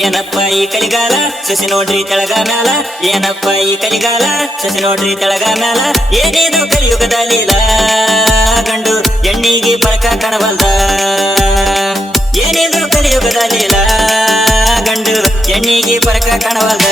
ಏನಪ್ಪ ಈ ಕಲಿಗಾಲ? ಸಸಿ ನೋಡ್ರಿ ತೆಳಗ ಮ್ಯಾಲ. ಏನಪ್ಪ ಈ ಕಲಿಗಾಲ? ಸಸಿ ನೋಡ್ರಿ ತೆಳಗ ಮ್ಯಾಲ. ಏನೇನು ಕಲಿಯುಗದ ಲೀಲ ಗಂಡು ಎಣ್ಣಿಗೆ ಬಳಕ ಕಣವಲ್ದ? ಏನೇನು ಕಲಿಯುಗದ ಲೀಲ ಗಂಡು ಪರಕ ಕಾಣವಲ್ದ.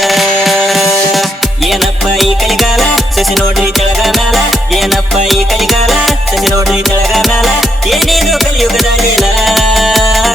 ಏನಪ್ಪ ಈ ಕಲಿಗಾಲ? ಸಸಿ ನೋಡ್ರಿ ತೆಳಗ ಮ್ಯಾಲ. ಏನಪ್ಪ ಈ ಕಲಿಗಾಲ? ಸಸಿ ನೋಡ್ರಿ ತೆಳಗ ಮ್ಯಾಲ. ಏನೇನು ಕಲಿಯುಗದ ಲೀಲ.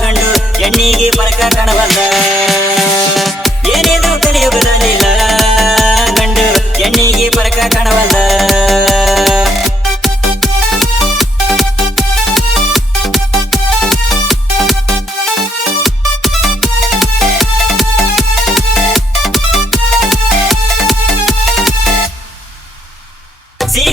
ಗಂಡು ಎಣ್ಣಿಗೆ ಬರಕ ಕಾಣವಲ್ದ.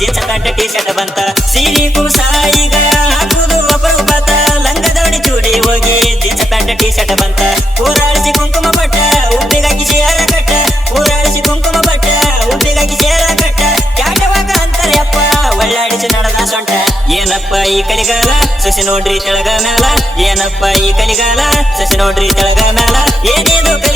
ಜೀನ್ಸ್ ಪ್ಯಾಂಟ್ ಟಿ ಶರ್ಟ್ ಬಂತ. ಸಿರಿ ಕುಂಸ ಈಗ ಹಾಕುದು ಒಬ್ಬರು ಲಂಗ ಲಂಗದವಣಿ ಚೂಡಿ ಹೋಗಿ ಜೀನ್ಸ್ ಪ್ಯಾಂಟ್ ಟಿ ಶರ್ಟ್ ಬಂತ. ಊರಾಳಿಸಿ ಕುಂಕುಮ ಬಟ್ಟ ಉಬ್ಬಿಗಾಗಿ ಸೇರ ಕಟ್ಟ. ಊರಾಳಿಸಿ ಕುಂಕುಮ ಬಟ್ಟ ಉಬ್ಬಿಗಾಗಿ ಸೇರ ಕಟ್ಟ. ಕ್ಯಾಟವಾಗ ಅಂತಾರೆ ಅಪ್ಪ, ಒಳ್ಳಾಡಿಸಿ ನಡೆದ ಸೊಂಟ. ಏನಪ್ಪ ಈ ಕಲಿಗಾಲ? ಸಸಿ ನೋಡ್ರಿ ತೆಳಗ ಮ್ಯಾಲ. ಏನಪ್ಪ ಈ ಕಲಿಗಾಲ? ಸಸಿ ನೋಡ್ರಿ ತೆಳಗ ಮ್ಯಾಲ. ಏನೇನು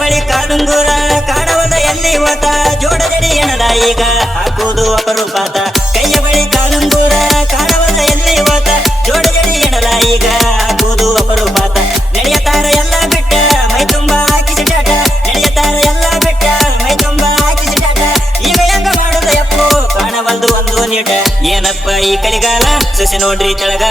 ಬಳಿ ಕಾಡುಂಗೂರ, ಕಾಡವದ ಎಲ್ಲಿ ಓತ ಜೋಡದಡಿ ಎಣದ ಈಗ ಹಾಕುವುದು ಅಪರೂಪಾತ. ಕೈಯ ಬಳಿ ಕಾಡುಂಗೂರ, ಕಾಡವದ ಎಲ್ಲಿ ಓತ ಜೋಡದಡಿ ಎಣದ ಈಗ ಹಾಕುವುದು ಅಪರೂಪಾತ. ನಡೆಯತಾರ ಎಲ್ಲ ಬಿಟ್ಟ, ಮೈ ತುಂಬ ಹಾಕಿಸಿ ಟಾಟ. ನಡೆಯತಾರ ಎಲ್ಲ ಬಿಟ್ಟ, ಮೈ ತುಂಬ ಹಾಕಿಸಿ ಟಾಟ. ಈಗ ಹೆಂಗ ಮಾಡುದ ಎಪ್ಪು? ಕಾಣವಲ್ದು ಒಂದು ನೀಟ. ಏನಪ್ಪ ಈ ಕಲಿಗಾಲ? ಸಸಿ ನೋಡ್ರಿ ತೆಳಗ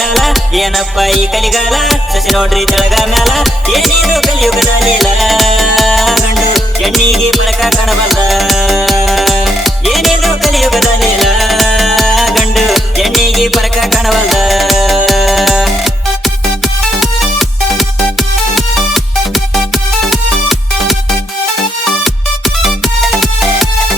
ಮ್ಯಾಲ. ಏನಪ್ಪ ಈ ಕಲಿಗಾಲ? ಸಸಿ ನೋಡ್ರಿ ತೆಳಗ ಮ್ಯಾಲ.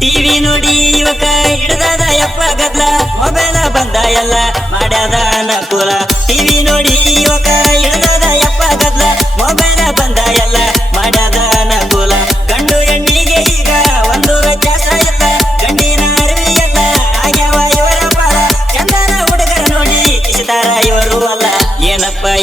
ಟಿವಿ ನೋಡಿ ಯುವಕ ಹಿಡ್ದಾದ ಯಪ್ಪ ಗದ್ಲ ಮೊಬೈಲ ಬಂದ ಎಲ್ಲ ಮಾಡ್ಯಾದ ಅನುಕೂಲ. ಟಿವಿ ನೋಡಿ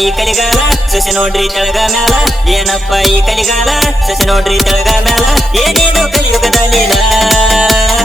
ಈ ಕಲಿಗಾಲ, ಸಸಿ ನೋಡ್ರಿ ತೆಳಗ ಮ್ಯಾಲ. ಏನಪ್ಪ ಈ ಕಲಿಗಾಲ, ಸಸಿ ನೋಡ್ರಿ ತೆಳಗ ಮ್ಯಾಲ. ಏನೇನು ಕಲಿಯುಗದ ಲೀಲ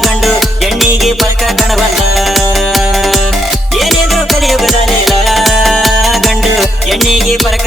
ಕಂಡು ಎಣ್ಣಿಗೆ ಬರಕ ಕಾಣಬಲ್ಲ. ಏನೇನು ಕಲಿಯುಗದ ಲೀಲ ಕಂಡು ಎಣ್ಣಿಗೆ ಬರಕ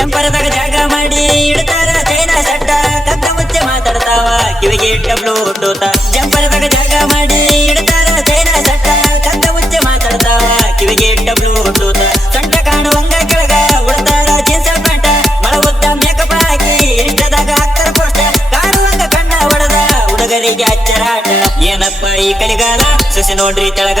ಜಂಪರದಾಗ ಜಾಗ ಮಾಡಿ ಇಡ್ತಾರ, ಚೈನಾ ಸಟ್ಟ ಕದ್ದ ಮುಚ್ಚೆ ಮಾತಾಡ್ತಾವ, ಕಿವಿಗೆ ಡಬ್ಲು ಹುಟ್ಟೋತ ಜಂಪರದಾಗ ಜಾಗ ಮಾಡಿ ಇಡ್ತಾರ, ಚೈನಾ ಸಟ್ಟ ಕದ್ದ ಮುಚ್ಚೆ ಮಾತಾಡ್ತಾವ, ಕಿವಿಗೆ ಡಬ್ಲು ಹುಟ್ಟೋತ ಸೊಂಟ ಕಾಣುವಂಗ ಕೆಳಗ ಉಡ್ತಾರ ಜೀನ್ಸ ಪಾಟ ಮಳ ಉದ್ದ ಮೇಕಪ್ ಹಾಕಿ ಇಷ್ಟದಾಗ ಹಾಕ್ತಾರ ಪೋಸ್ಟ ಕಾಣುವಂಗ ಕಣ್ಣ ಹೊಡೆದ ಹುಡುಗರಿಗೆ ಅಚ್ಚರಾಟ. ಏನಪ್ಪ ಈ ಕಲಿಗಾಲ? ಸಸಿ ನೋಡ್ರಿ ತೆಳಗ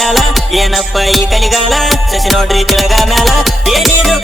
ಮ್ಯಾಲ. ಏನಪ್ಪ ಈ ಕಲಿಗಾಲ? ಸಸಿ ನೋಡ್ರಿ ತೆಳಗ ಮ್ಯಾಲ. ಏನೇನು